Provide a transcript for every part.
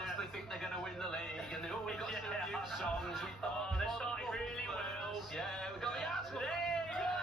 Yeah. they think they're going to win the league, and they, oh, we've got some new songs, we thought, Oh, they oh, started oh, really oh. well. Yeah, we got the Arsenal. There you go!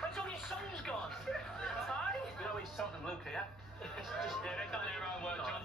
Where's all your songs gone? Hey? You know, he's Tottenham Luke here. It's just, yeah, they've done their own work, John.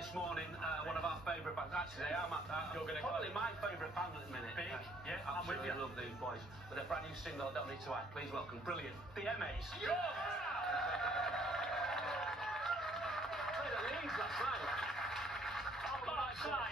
This morning. Uh, one of our favourite bands. Actually, they are my, uh, You're gonna probably go. my favourite band at the minute. Big, Uh, yeah, I'm with absolutely you. love these boys. With a brand new single, Don't Need to Act. Please welcome, brilliant, the DMA's. Played at Leeds last night. Got to say,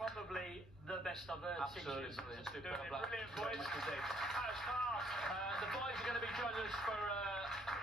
probably the best I've heard Absolutely since brilliant. Doing it brilliant, boys. That was fast. Uh, the boys are going to be joining us for, uh,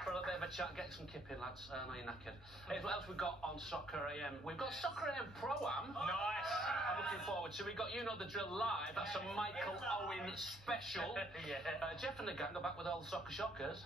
for a bit of a chat. Get some kip in, lads. Uh, I know you're knackered. Here's what else we've got on Soccer AM. We've got Soccer AM Pro Am. Nice. I'm looking forward to. We've got You Know the Drill live. That's a Michael Owen special. Yeah. Uh, Jeff and the gang are back with all the soccer shockers.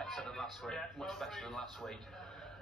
Better than last week. Yeah, Much well, better than last week.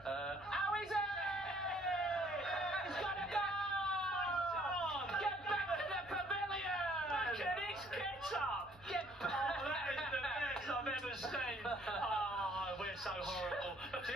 Uh, how is it? He's got!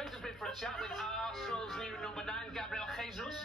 So he's been for a chat with Arsenal's new number nine, Gabriel Jesus.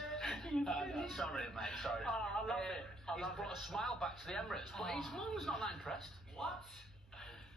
Uh, sorry, mate, sorry. Oh, I love it. I he's love brought it. a smile back to the Emirates, but his mum's not that impressed. What?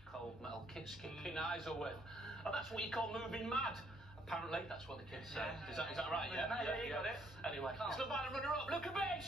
Cold metal kid skipping eyes away. Oh, that's what you call moving mad. Apparently, that's what the kids say. Is that, is that right? Yeah, Yeah, you got it. Anyway, it's the runner-up. Look at this.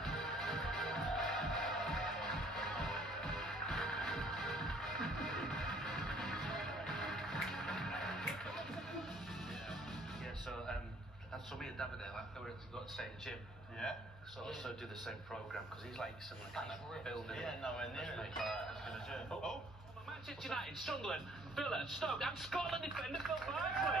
So me and David there, like, we were got to say the gym. Yeah? So also do the same program because he's like similar kind of building. Yeah, nowhere near Let's as, make- uh, as good as you. Oh. Manchester United, Sunderland, Villa, Stoke, and Scotland defender Phil Bardsley.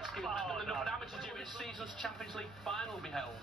Excuse me, Oh, and the no. amateur due its season's Champions League final be held.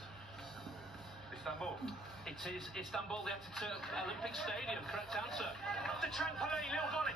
Istanbul. It is Istanbul, the Ataturk Olympic Stadium. Correct answer. The trampoline, little volley.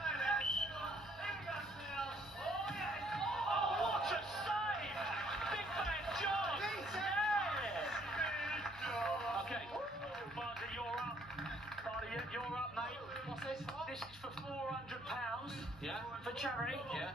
Charity. Yeah.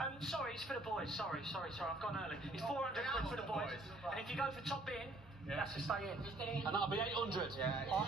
Um, sorry, it's for the boys. Sorry, sorry, sorry. I've gone early. It's 400 quid for the boys. And if you go for top bin, that's to stay in. And that'll be 800. Yeah, Oh,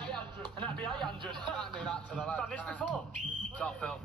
And that'll be 800. can't do that to the lads. Done this before. Top Phil.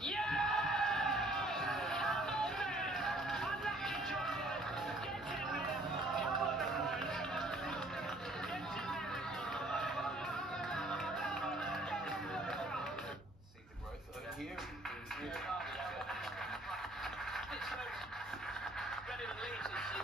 Yeah!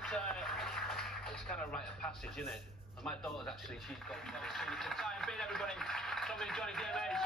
It's, it's, uh, it's kind of rite of passage, isn't it? And my daughter's actually, she's got well, soon as the time beat everybody. Somebody Johnny DMA's.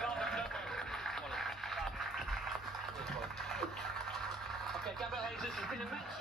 Love them, love them. Good boy. Okay, Gabriel Jesus has been immense.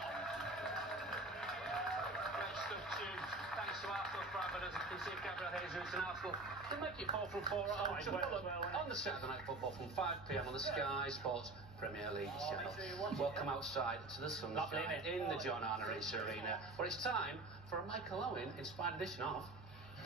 Great stuff too. Thanks to Arsenal for having us. You can see Gabriel Jesus and Arsenal to make it 4 from 4 at home. Right, to Fulham on the Saturday Night Football from 5pm on the Sky Sports Premier League oh, channel. Welcome outside to the sunshine Lovely, innit? in the John Arne Riise Arena. But it's time for a Michael Owen inspired edition of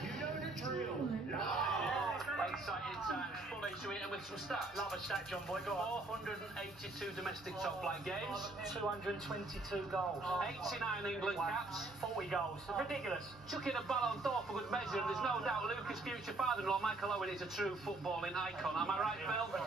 You know the drill. Oh, Exciting times, fully to it and with some stats. Love a stat, John Boy. Go on. 482 domestic top flight games, 222 goals. 89 England caps. 40 goals. Ridiculous. Chuck in a Ballon d'Or for good measure, and there's no doubt Lucas' future father-in-law, Michael Owen, is a true footballing icon. Am I right, Phil?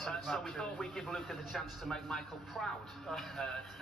Uh, so we thought we'd give Luca the chance to make Michael proud, uh,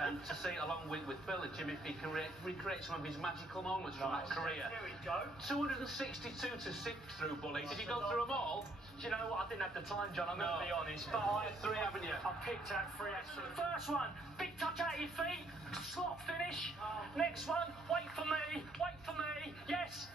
and to see it along with, with Phil and Jim if he can re- recreate some of his magical moments from that career. Here we go. 262 to sift through, Bully. Did you go through them all? Do you know what? I didn't have the time, John. I'm No. going to be honest. But I had three, haven't you? I picked out three excellent. First one, big touch out of your feet, slot finish. Next one, wait for me, wait for me. Yes.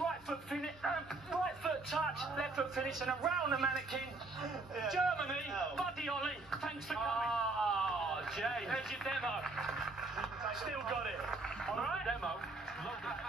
Right foot finish, uh, right foot touch, left foot finish, and around the mannequin. Germany, Buddy Ollie. Thanks for coming. Oh, James. There's your demo. Still got it. All right. Demo. Love that.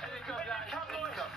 Here you go, guys. come, boys. go.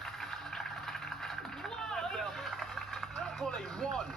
Bully, one.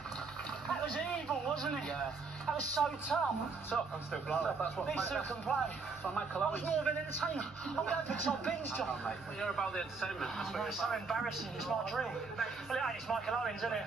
That was evil, wasn't it? Yeah. That was so tough. So, I'm still blowing. That's what These two that's can play. what Michael I was Owen. more of an entertainer. I'm going for top bins, John. Oh, mate. Well, you're about the entertainment. That's what Oh, you're it's so about. embarrassing. It's my drill. Well, it ain't. It's Michael Owens, isn't it?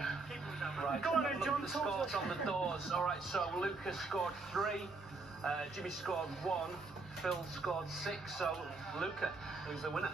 Right. Go on then, look John. at the Talk to scores on the doors. All right, so Lucas scored three. Uh, Jimmy scored one. Phil scored six. So, Luca, who's the winner?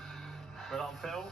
Well, I'm Phil.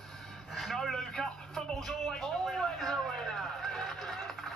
No, Luca. Football's always the Always winner. a winner.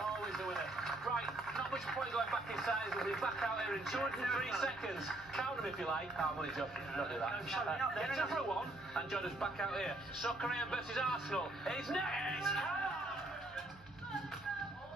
Always a winner. Right, not much point going back inside. We'll be back out here in 203 seconds. Count them if you like. Oh, money job. Don't do that. No, up then, Get for a one and join us back out here. Soccer AM versus Arsenal. It's next.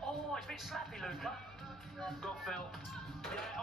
Oh, it's a bit slappy, Luca. Go, Phil. Yeah.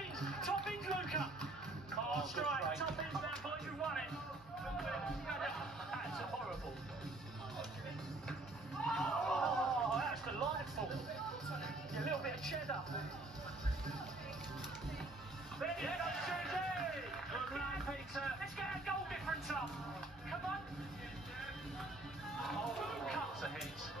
Cuts a hit.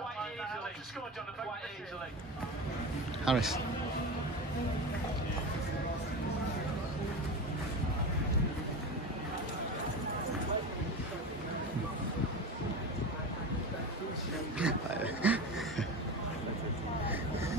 Quite easily. Scored, John. the Quite focus is- easily. Harris.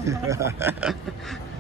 Thank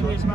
You filming?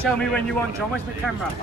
Tell me when you want, John. Where's the camera?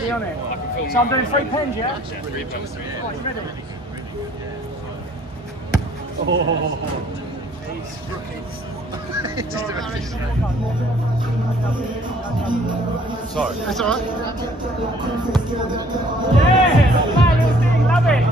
Be on it. So I'm doing three pens, yeah? Three pens. Right, you ready? Oh, Sorry. It's alright. Yeah, not bad, it's big, love it.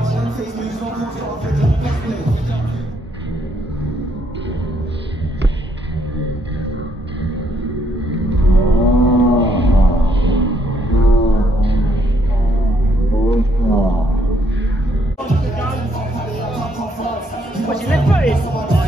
What's your left foot?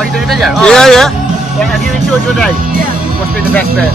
Are you doing a video? Yeah, oh. yeah. Have you enjoyed your day? Yeah. What's been the best bit?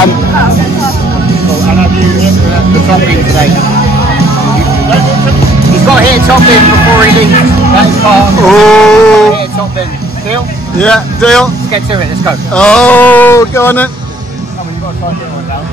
And Oh, and have you hit the, the top in today? He's got to hit top in before he leaves. That is part oh, Hit top in. Deal? yeah, deal. Let's get to it. Let's go. Oh, go on then. Come on, you've got to try and get one down.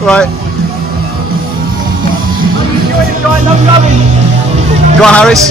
right. Go on, Harris.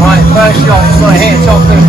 Right, first shot. Got to hit top in.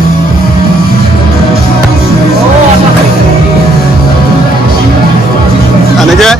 And again.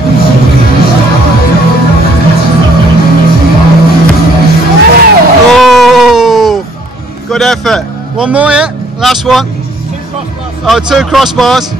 Oh, good effort. One more, yeah? Last one. Oh, two crossbars.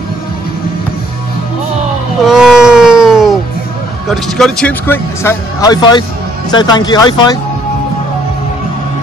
Oh, oh. Got to, got to tubes quick. Say, high five. Say thank you. High five.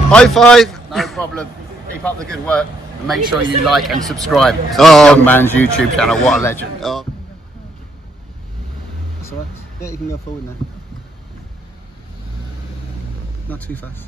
High five. No problem. Keep up the good work. And make sure you like and subscribe to Oh. young man's YouTube channel. What a legend. Oh. That's alright. Yeah, you can go forward now. Not too fast.